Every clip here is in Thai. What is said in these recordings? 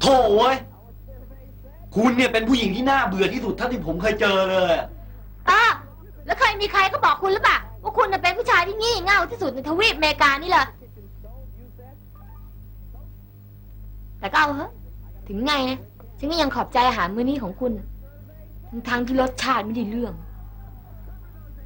โถ่เว้ยคุณเนี่ยเป็นผู้หญิงที่น่าเบื่อที่สุดเท่าที่ผมเคยเจอเลยอะอ้าแล้วเคยมีใครก็บอกคุณหรือเปล่าว่าคุณน่ะเป็นผู้ชายที่งี่เง่าที่สุดในทวีปอเมริกานี่เลยแต่ก็เอาเถอะถึงไงนะฉันก็ยังขอบใจอาหารมื้อนี้ของคุณทั้งทางๆที่รสชาติไม่ได้เรื่อง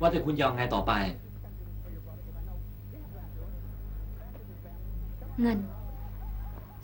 ว่าแต่คุณจะเอาไงต่อไป เงิน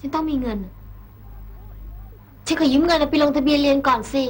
ฉันต้องมีเงิน ฉันขอยืมเงินเอาไปลงทะเบียนเรียนก่อนสิ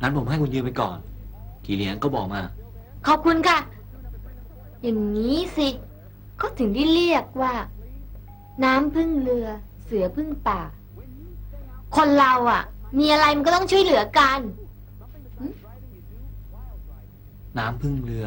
นั้นผมให้คุณยืมไปก่อน กี่เหรียญก็บอกมา ขอบคุณค่ะ อย่างนี้สิ ก็ถึงได้เรียกว่า น้ำพึ่งเรือ เสือพึ่งป่า คนเราอะ มีอะไรมันก็ต้องช่วยเหลือกัน น้ำพึ่งเรือ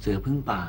เสือพึ่งป่า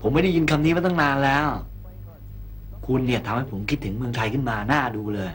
ผมไม่ได้ยินคำนี้มาตั้งนานแล้ว คุณเนี่ยทำให้ผมคิดถึงเมืองไทยขึ้นมาหน้าดูเลย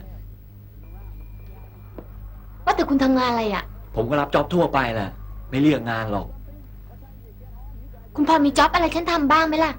ว่าแต่คุณทำงานอะไรอะ ผมก็รับจ็อบทั่วไปแหละไม่เลือกงานหรอก คุณพอมีจ็อบอะไรฉันทำบ้างไหมล่ะ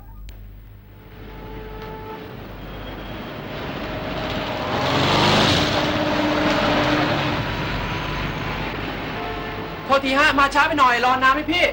โทษทีฮะ มาช้าไปหน่อย รอนานไหมพี่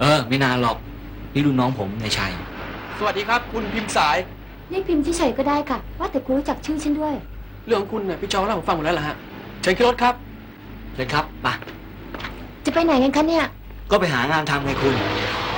เออ ไม่นานหรอก นี่ลูกน้องผมในายชัย สวัสดีครับ คุณพิมพ์สาย เรียกพิมพ์เฉยๆก็ได้ค่ะ ว่าแต่คุณรู้จักชื่อฉันด้วย เรื่องของคุณน่ะพี่จอเล่าให้ผมฟังหมดแล้วเหรอฮะเชิญขึ้นรถครับเชิญครับมาจะไปไหนกันคะเนี่ยก็ไปหางานทำไงคุณ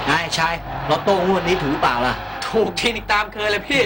นายชัยลอตโต้งวดนี้ถูกเปล่าล่ะ ถูกทีนิกตามเคยเลยพี่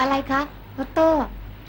อะไรคะลอตโต้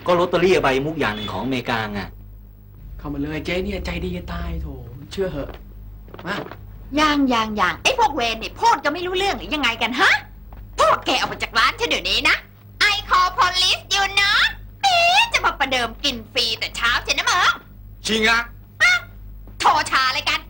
ก็ลอตเตอรี่ใบมุกอย่างหนึ่งของอเมริกาไงเข้ามาเลยเจ๊เนี่ยใจดีจะตายโถเชื่อเหอะมาอย่างอย่างอย่างไอ้พวกเวรนี่พูดก็ไม่รู้เรื่องหรือยังไงกันฮะพ วกแกออกมาจากร้านฉันเดี๋ยวนี้นะ ไอคอพอลิสอยู่เนาะเอ๊ะจะมาประเดิมกินฟรีแต่เช้าเช่นนะเหมอ จริง啊， โทรชาอะไรกัน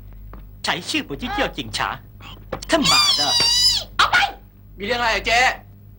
才是不就叫警察？他妈的！ เอาไป มีเรื่องอะไรอะเจ๊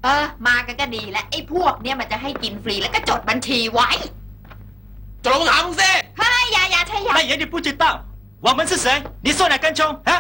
เออ มากันก็ดีแล้วไอ้พวกเนี่ยมันจะให้กินฟรีแล้วก็จดบัญชีไว้ จะลงหามึงสิ เฮ้ยอยาอยาใช่ยา 那爷你不知道我们是谁？你说哪根葱啊？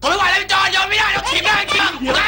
ทนไม่ไหวแล้วพี่จอยอมไม่ได้เราถีบได้จริงไง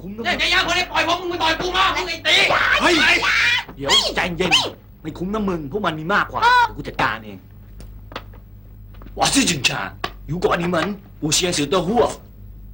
คุ้ม เนี่ย น้ำ อย่าย่าคนนี้ปล่อยผมมึงไปต่อยกูมามึงไอ้ตี เฮ้ย เดี๋ยวใจเย็น ไม่คุ้มน้ำมึง พวกมันมีมากกว่า เดี๋ยวกูจัดการเอง 我是警察，如果你们不现实的货，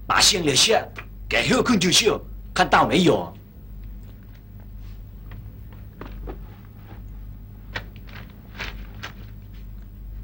把线留下，给后空就秀，看到没有？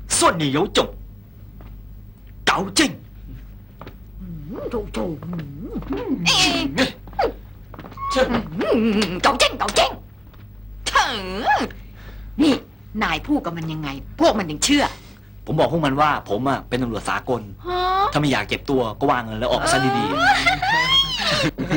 算你有种，搞定！ ถูกถูกเชื่อเก่าเจ้งเก่าเจ้งถึงนี่ นายพูดกับมันยังไง พวกมันถึงเชื่อ ผมบอกพวกมันว่า ผมอะเป็นตำรวจสากลฮะถ้าไม่อยากเจ็บตัวก็วางเงินแล้วออกซะดี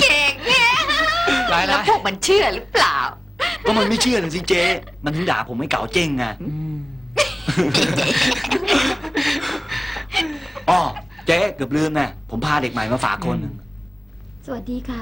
เก่งเนี่ยร้ายแล้วนะพวกมันเชื่อหรือเปล่าๆก็มันไม่เชื่อเลยสิเจมันถึงด่าผมไม่เก่าเจ้งไงอ๋อ เจ๊เกือบลืมนะผมพาเด็กใหม่มาฝากคนหนึ่งสวัสดีค่ะ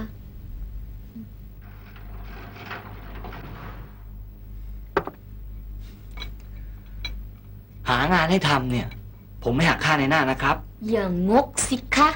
หางานให้ทำเนี่ย ผมไม่หักค่าในหน้านะครับ อย่างงกสิคะ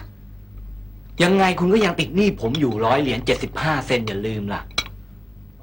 ยังไงคุณก็ยังติดหนี้ผมอยู่ร้อยเหรียญเจ็ดสิบห้าเซนอย่าลืมล่ะ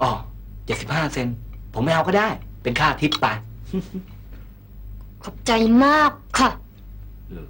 อ๋อเจ็ดสิบห้าเซนผมไม่เอาก็ได้ เป็นค่าทิปไป ขอบใจมากค่ะ เออ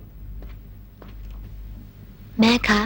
แม่คะ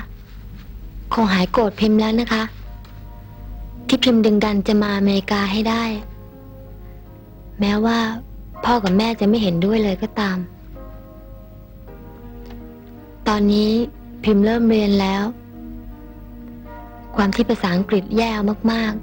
คงหายโกรธพิมพ์แล้วนะคะ ที่พิมพ์ดึงดันจะมาอเมริกาให้ได้ แม้ว่า พ่อกับแม่จะไม่เห็นด้วยเลยก็ตาม ตอนนี้พิมพ์เริ่มเรียนแล้ว ความที่ภาษาอังกฤษแย่มาก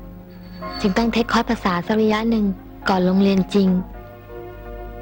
ๆ จึงต้องเทคคอร์สภาษาสักระยะหนึ่งก่อนลงเรียนจริง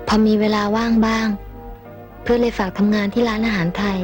พอมีเวลาว่างบ้าง เพื่อเลยฝากทำงานที่ร้านอาหารไทย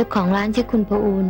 จ้าของร้านชื่อคุณประอูน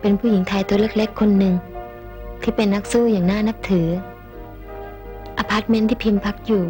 เป็นผู้หญิงไทยตัวเล็กๆ คนหนึ่ง ที่เป็นนักสู้อย่างน่านับถือ อพาร์ตเมนต์ที่พิมพ์พักอยู่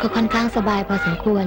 ก็ค่อนข้างสบายพอสมควร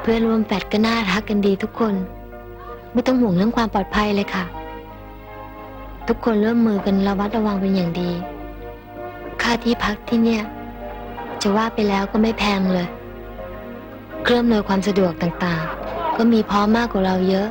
เพื่อนรวมแฟดก็น่ารักกันดีทุกคน ไม่ต้องห่วงเรื่องความปลอดภัยเลยค่ะ ทุกคนเริ่มมือกันระวัดระวังเป็นอย่างดี ค่าที่พักที่เนี่ย จะว่าไปแล้วก็ไม่แพงเลย เครื่องอำนวยความสะดวกต่างๆ ก็มีพร้อมมากกว่าเราเยอะ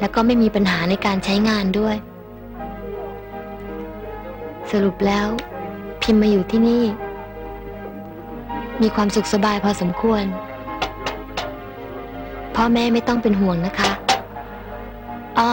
แล้วก็ไม่มีปัญหาในการใช้งานด้วย สรุปแล้ว พิมพ์มาอยู่ที่นี่ มีความสุขสบายพอสมควร พ่อแม่ไม่ต้องเป็นห่วงนะคะอ้อ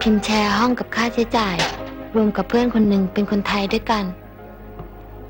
พิมพ์แชร์ห้องกับค่าใช้จ่าย รวมกับเพื่อนคนหนึ่งเป็นคนไทยด้วยกัน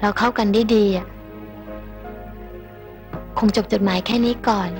เราเข้ากันได้ดีอะ คงจบจดหมายแค่นี้ก่อน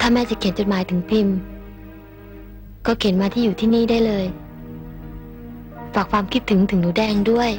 ถ้าแม่จะเขียนจดหมายถึงพิมพ์ ก็เขียนมาที่อยู่ที่นี่ได้เลย ฝากความคิดถึงถึงหนูแดงด้วย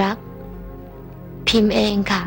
รัก พิมพ์เองค่ะ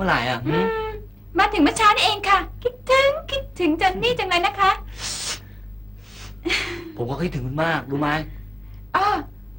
เมื่อไหร่อะหืมมาถึงเมื่อเช้านี่เองค่ะ คิดถึงคิดถึงจอนนี่จังเลยนะคะผมก็คิดถึงคุณมากรู้ไหมอ๋อ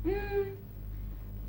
อืม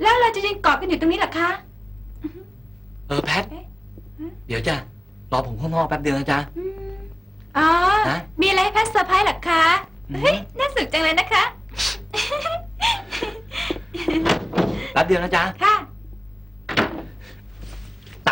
แล้วเราจะยังเกาะกันอยู่ตรงนี้เหรอคะเออแพท เอ๊ะเดี๋ยวจ้ะรอผมข้างนอกแป๊บเดียวนะจ๊ะ อืมอ๋อ ฮะ มีอะไรให้แพทเซอร์ไพรส์เหรอคะอืมเฮ้ยน่าสุดจังเลยนะคะ แป๊บเดียวนะจ๊ะ ค่ะ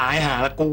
ตายหาละกู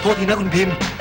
โทษทีนะคุณพิมพ์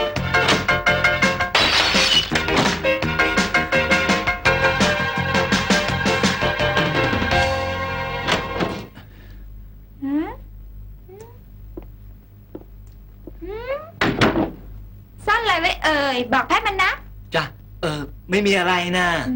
ไรไว้เอ่ย บอกแพทย์มันนะ จ้ะเออ ไม่มีอะไรนะอื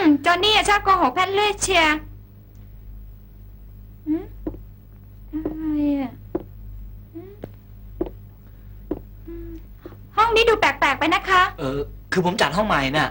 มจอนนี่อะชอบโกหกแพทย์เรื่อยเชียร์อืมอะไรอะอืมอืมห้องนี้ดูแปลกๆไปนะคะ เออ คือผมจัดห้องใหม่น่ะ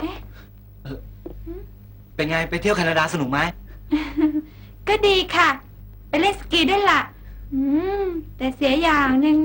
เอ๊ะ เออเป็นไงไปเที่ยวแคนาดาสนุกไหมก็ดีค่ะ ไปเล่นสกีด้วยล่ะ อืม แต่เสียอย่างหนึ่ง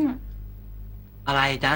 อะไรจ๊ะ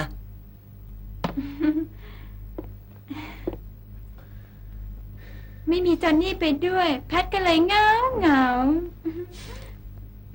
ไม่มีจอนนี่ไปด้วย แพทก็เลยเหงาเหงา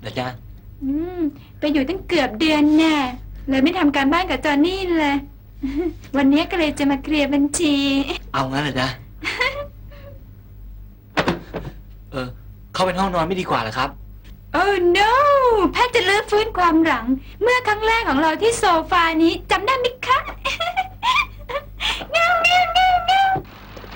เดี๋ยวจ๊ะ อืม ไปอยู่ตั้งเกือบเดือนแน่เลยไม่ทำการบ้านกับจอนนี่เลย วันนี้ก็เลยจะมาเคลียร์บัญชี เอางั้นเหรอจ๊ะ เออ เข้าเป็นห้องนอนไม่ดีกว่าเหรอครับ โอ้ no แพทย์จะลื้อฟื้นความหลัง เมื่อครั้งแรกของเราที่โซฟานี้จำได้ไหมคะ เงาเงาเงาเงา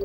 เอ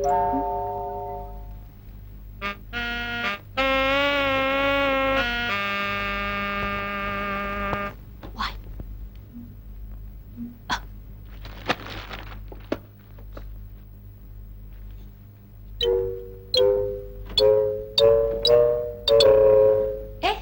๊ะ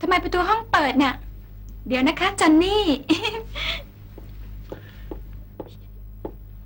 ทำไมประตูห้องเปิดน่ะ เดี๋ยวนะคะจอนนี่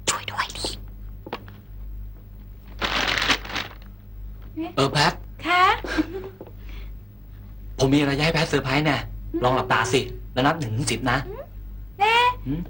ช่วยด้วยดิ เออแพทคะผมมีอะไรจะให้แพทเซอร์ไพรส์แน่ลองหลับตาสิ แล้วนับหนึ่งถึงสิบนะแน่หืม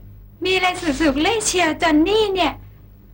มีอะไรสุกๆเล่อยเชียวจอนนี่เนี่ย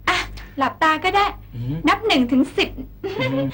อะหลับตาก็ได้อืมนับหนึ่งถึงสิบอืม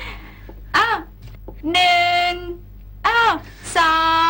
อ้าวหนึ่งอ้าวสอง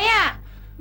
อร์ไพรส์อะ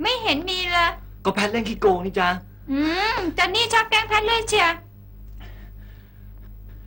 ไม่เห็นมีเลยก็แพทเล่นขี้โกงนี่จ้าอืมจอนนี่ชอบแกล้งแพทเลยเชียร์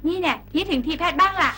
นี่เนี่ยคิดถึงทีแพทบ้างล่ะ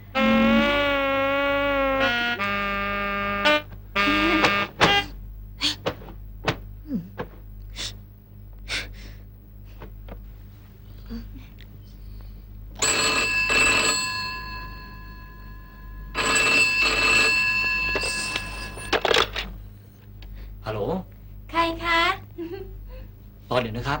เดี๋ยวนะครับ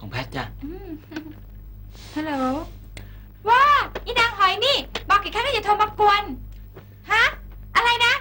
ของแพทจ้ะอืมฮัลโหลว่าอีนางหอยนี่ บอกกี่ครั้งก็อย่าโทรมากวน ฮะ อะไรนะ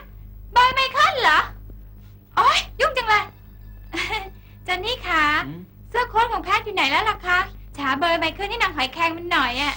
บอยไมเคิลเหรอ โอ๊ย ยุ่งจังเลยจอนนี่คะอืมเสื้อโค้ทของแพทย์อยู่ไหนแล้วล่ะคะฉาเบอร์ไมเคิลนี่นางหอยแครงมันหน่อยอะ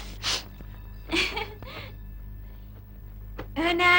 เออนะ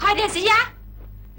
คอยเดี๋ยวสิยะ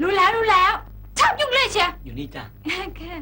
รู้แล้วรู้แล้ว ชอบยุ่งเลยเชียวอยู่นี่จ้ะค่ะ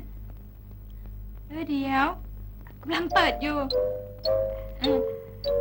เออเดี๋ยวกำลังเปิดอยู่เออ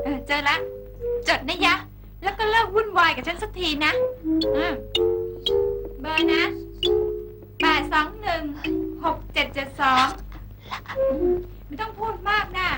เออเจอละ จดนะยะ แล้วก็เลิกวุ่นวายกับฉันสักทีนะอืมเบอร์นะแปดสองหนึ่งหกเจ็ดเจ็ดสองไม่ต้องพูดมากนะ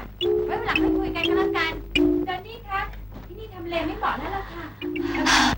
ไว้วันหลังค่อยคุยกันก็แล้วกันจอนนี่คะที่นี่ทำเลไม่เหมาะแล้วล่ะค่ะ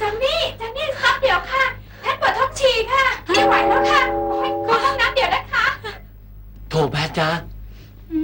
จันนี่จันนี่ครับเดี๋ยวค่ะแพทย์ปวดท้องฉี่ค่ะไม่ไหวแล้วค่ะโอ๊ยขอห้องน้ำเดี๋ยวนะคะโทรแพทย์จ้ะ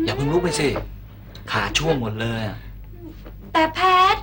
อย่าเพิ่งลุกไปสิ ขาช่วงหมดเลยอะ แต่แพทย์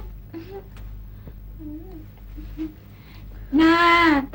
น่า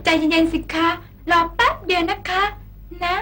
ใจเย็นๆสิคะ รอแป๊บเดียวนะคะ นะ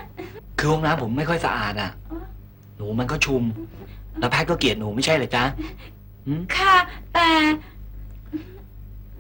คือห้องน้ำผมไม่ค่อยสะอาดอะอ๋อหนูมันก็ชุม แล้วแพทย์ก็เกลียดหนูไม่ใช่เหรอจ๊ะหืมค่ะ แต่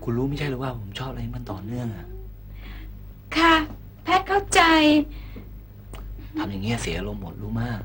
คุณรู้ไม่ใช่หรือว่าผมชอบอะไรที่มันต่อเนื่องอะค่ะ แพทย์เข้าใจ ทำอย่างเงี้ยเสียอารมณ์หมดรู้มาก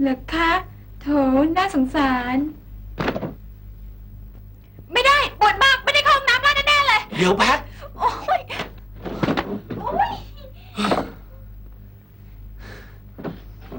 เหรอคะ โถ น่าสงสาร ไม่ได้ปวดมาก ไม่ได้เข้าห้องน้ำแล้วแน่ๆ เลยเดี๋ยวแพท โอ้ย โอ้ย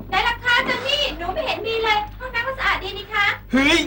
ไหนล่ะคะเจนนี่ หนูไม่เห็นมีเลย ห้องน้ำก็สะอาดดีนี่คะ เฮ้ย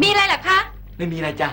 มีอะไรเหรอคะ ไม่มีอะไรจ้ะ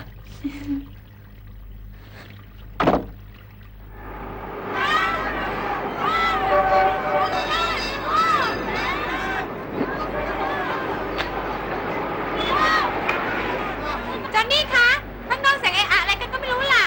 จอนนี่คะ ข้างนอกเสียงเอะอะอะไรกันก็ไม่รู้ล่ะ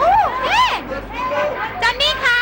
อู้เฮ้จอนนี่คะ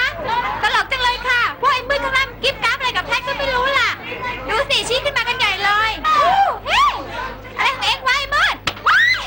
ตลกจังเลยค่ะ พวกไอ้มือข้างล่างกิ๊บกับอะไรกับแท็กก็ไม่รู้ล่ะ ดูสิชี้ขึ้นมากันใหญ่เลยอู้เฮ้อะไรของเอ็งวะไอ้มืดว้าย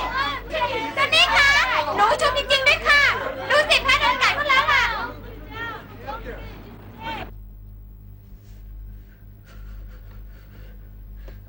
จอนนี่คะ หนูชมจริงๆด้วยค่ะ ดูสิแพ้โดนไก่เขาแล้วล่ะ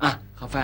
อะ กาแฟ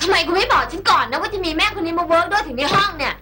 ทำไมคุณไม่บอกฉันก่อนนะว่าจะมีแม่คนนี้มาเวิร์กด้วยถึงในห้องเนี่ย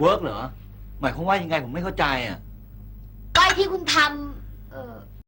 เวิร์กเหรอ หมายความว่ายังไงผมไม่เข้าใจอะ ก็ไอ้ที่คุณทำ